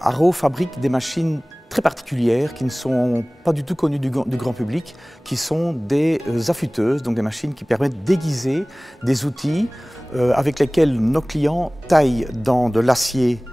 Arrow fabrique des machines très particulières qui ne sont pas du tout connues du, grand public, qui sont des euh, affûteuses, donc des machines qui permettent d'aiguiser des outils euh, avec lesquels nos clients taillent dans de l'acier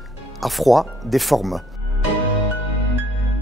à froid des formes.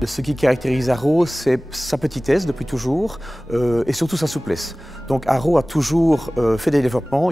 Ce qui caractérise Arrow, c'est sa petitesse depuis toujours euh, et surtout sa souplesse. Donc Arrow a toujours fait des développements.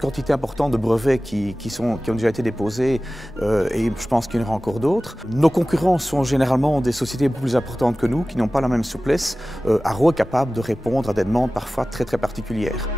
Quantité importante de brevets qui, sont, qui ont déjà été déposés euh, et je pense qu'il y en aura encore d'autres. Nos concurrents sont généralement des sociétés beaucoup plus importantes que nous, qui n'ont pas la même souplesse. Arrow est capable de répondre à des demandes parfois très très particulières.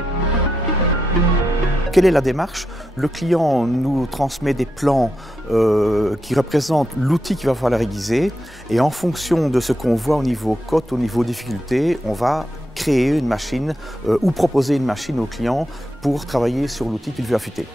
Quelle est la démarche? Le client nous transmet des plans euh, qui représentent l'outil qu'il va falloir aiguiser et en fonction de ce qu'on voit au niveau cote, au niveau difficulté, on va créer une machine euh, ou proposer une machine au client pour travailler sur l'outil qu'il veut affûter.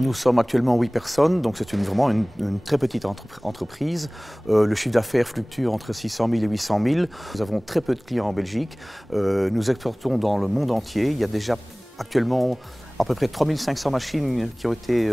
Nous sommes actuellement 8 personnes, donc c'est vraiment une, très petite entreprise. Euh, le chiffre d'affaires fluctue entre 600 000 et 800 000. Nous avons très peu de clients en Belgique. Euh, nous exportons dans le monde entier. Il y a déjà actuellement à peu près 3500 machines qui ont été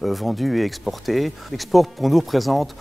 vendues et exportées. L'export pour nous représente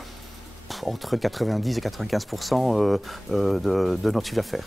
entre 90 et 95 de, de notre chiffre d'affaires.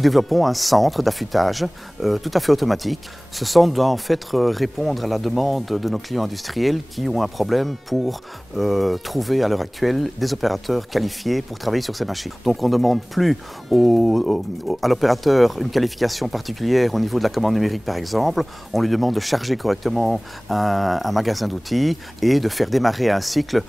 Développons un centre d'affûtage euh, tout à fait automatique. Ce centre doit en fait euh, répondre à la demande de nos clients industriels qui ont un problème pour euh, trouver à l'heure actuelle des opérateurs qualifiés pour travailler sur ces machines. Donc on ne demande plus à l'opérateur une qualification particulière au niveau de la commande numérique par exemple. On lui demande de charger correctement un, un magasin d'outils et de faire démarrer un cycle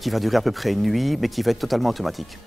qui va durer à peu près une nuit mais qui va être totalement automatique.